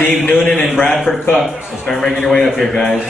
Steve Noonan and Bradford Cook. So start making your way up here, guys.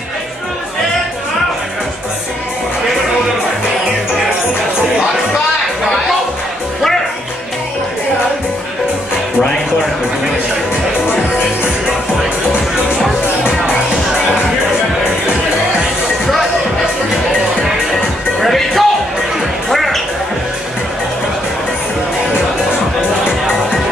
Ryan Clark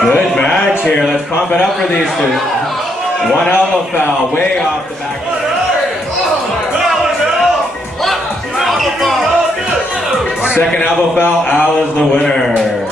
Good match here. Let's pump it up for these two. One elbow foul, way off the back. Second elbow foul, Al is the winner.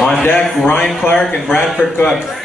On deck, Ryan Clark and Bradford Cook.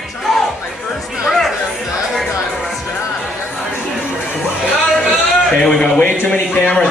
Okay, we got way too many cameras.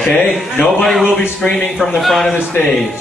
Okay, nobody will be screaming from the front of the stage.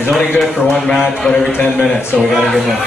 It's only good for one match, but every 10 minutes, so we gotta give them.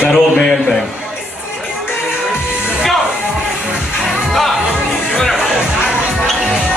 That old man thing.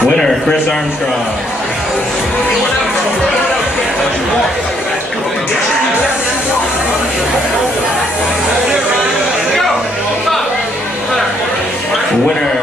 Winner, Chris Armstrong. Winner.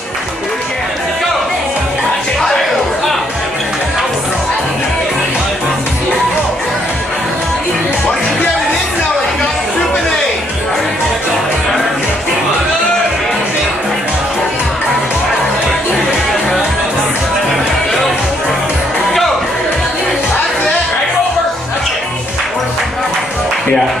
Yeah.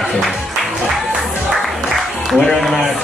Winner of the match.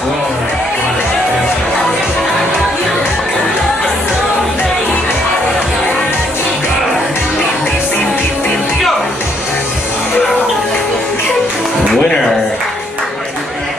Winner.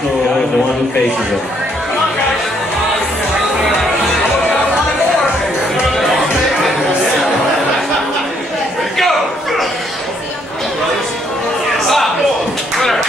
Winner. The one who faces it.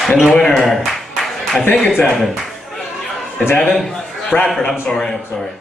And the winner, I think it's Evan. It's Evan? Bradford, I'm sorry, I'm sorry.